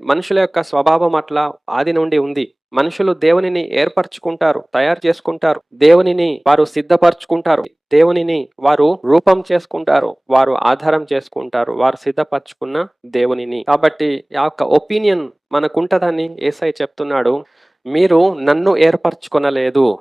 మనుషుల యొక్క స్వభావం అట్లా ఆది నుండి ఉంది. మనుషులు దేవునిని ఏర్పరచుకుంటారు తయారు చేసుకుంటారు. దేవునిని వారు సిద్ధపరచుకుంటారు. దేవునిని వారు రూపం చేసుకుంటారు వారు ఆధారం చేసుకుంటారు వారు సిద్ధపరచుకున్న దేవునిని. కాబట్టి ఆ యొక్క ఒపీనియన్ మనకుంటదని ఏసై చెప్తున్నాడు మీరు నన్ను ఏర్పరచుకొనలేదు.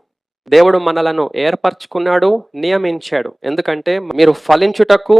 దేవుడు మనలను ఏర్పరచుకున్నాడు నియమించాడు. ఎందుకంటే మీరు ఫలించుటకు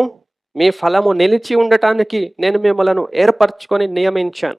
మీ ఫలము నిలిచి ఉండటానికి నేను మిమ్మలను ఏర్పరచుకొని నియమించాను.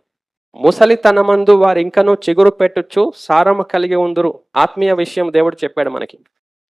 ముసలితనమందు వారు ఇంకనూ చిగురు పెట్టుచు సారము కలిగి ఉందురు. ఆత్మీయ విషయం దేవుడు చెప్పాడు మనకి.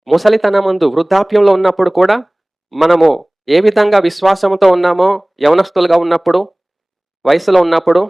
ముసలితనమందు వృద్ధాప్యంలో ఉన్నప్పుడు కూడా మనము ఏ విధంగా విశ్వాసంతో ఉన్నామో యవనస్తులుగా ఉన్నప్పుడు వయసులో ఉన్నప్పుడు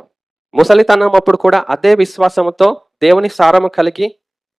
ముసలితనం అప్పుడు కూడా అదే విశ్వాసంతో దేవుని సారము కలిగి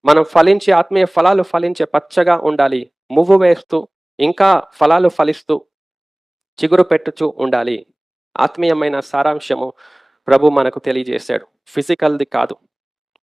మనం ఫలించి ఆత్మీయ ఫలాలు ఫలించే పచ్చగా ఉండాలి. మువ్వు వేస్తూ ఇంకా ఫలాలు ఫలిస్తూ చిగురు పెట్టుచూ ఉండాలి. ఆత్మీయమైన సారాంశము ప్రభు మనకు తెలియజేశాడు. ఫిజికల్ది కాదు.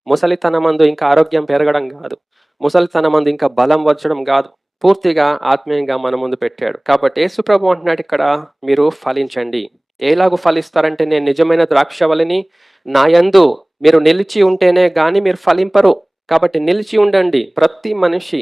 ముసలితనమందు ఇంకా ఆరోగ్యం పెరగడం కాదు. ముసలితనమందు ఇంకా బలం వచ్చడం కాదు. పూర్తిగా ఆత్మీయంగా మన ముందు పెట్టాడు. కాబట్టి యేసు ప్రభు అంటున్నాడు ఇక్కడ మీరు ఫలించండి. ఎలాగూ ఫలిస్తారంటే నేను నిజమైన ద్రాక్షవలిని నా యందు మీరు నిలిచి ఉంటేనే కానీ మీరు ఫలింపరు. కాబట్టి నిలిచి ఉండండి. ప్రతి మనిషి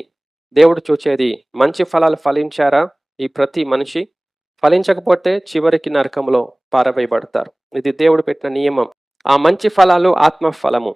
దేవుడు చూచేది మంచి ఫలాలు ఫలించారా? ఈ ప్రతి మనిషి ఫలించకపోతే చివరికి నరకంలో పారవేయబడతారు. ఇది దేవుడు పెట్టిన నియమం. ఆ మంచి ఫలాలు ఆత్మ ఫలము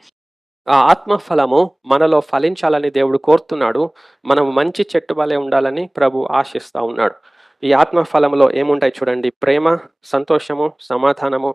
ఆ ఆత్మ ఫలము మనలో ఫలించాలని దేవుడు కోరుతున్నాడు. మనం మంచి చెట్టు వలె ఉండాలని ప్రభు ఆశిస్తూ ఉన్నాడు. ఈ ఆత్మ ఫలంలో ఏముంటాయి చూడండి. ప్రేమ సంతోషము సమాధానము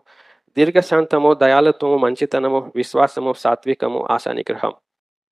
దీర్ఘశాంతము దయాలత్వము మంచితనము విశ్వాసము సాత్వికము ఆశానిగ్రహం.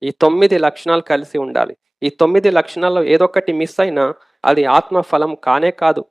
ఈ తొమ్మిది లక్షణాలు కలిసి ఉండాలి. ఈ తొమ్మిది లక్షణాల్లో ఏదో ఒకటి మిస్ అయినా అది ఆత్మ ఫలం కానే కాదు.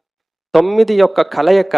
తొమ్మిది యొక్క కలయిక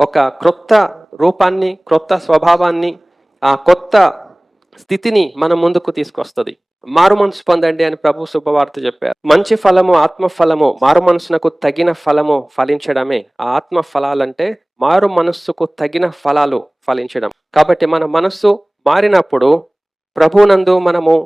ఒక క్రొత్త రూపాన్ని క్రొత్త స్వభావాన్ని ఆ కొత్త స్థితిని మన ముందుకు తీసుకొస్తుంది. మారు మనసు పొందండి అని ప్రభు శుభవార్త చెప్పారు. మంచి ఫలము ఆత్మ ఫలము మారు మనసునకు తగిన ఫలము ఫలించడమే. ఆ ఆత్మ ఫలాలంటే మారు మనస్సుకు తగిన ఫలాలు ఫలించడం. కాబట్టి మన మనస్సు మారినప్పుడు ప్రభునందు మనము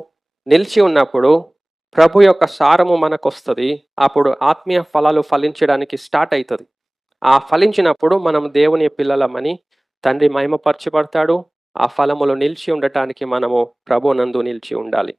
నిలిచి ఉన్నప్పుడు ప్రభు యొక్క సారము మనకు వస్తుంది అప్పుడు ఆత్మీయ ఫలాలు ఫలించడానికి స్టార్ట్ అవుతుంది ఆ ఫలించినప్పుడు మనం దేవుని పిల్లలమని తండ్రి మహిమపరచబడతాడు. ఆ ఫలములు నిలిచి ఉండటానికి మనము ప్రభునందు నిలిచి ఉండాలి.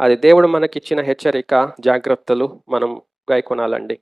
అది దేవుడు మనకిచ్చిన హెచ్చరిక జాగ్రత్తలు మనం గైకొనాలండి.